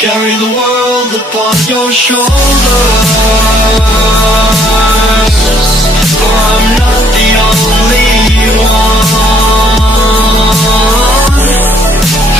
Carry the world upon your shoulders. For I'm not the only one.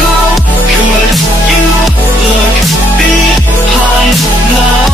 How could you look behind now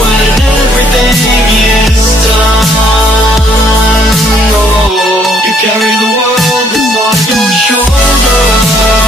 When everything is done? Oh, You carry the world upon your shoulders.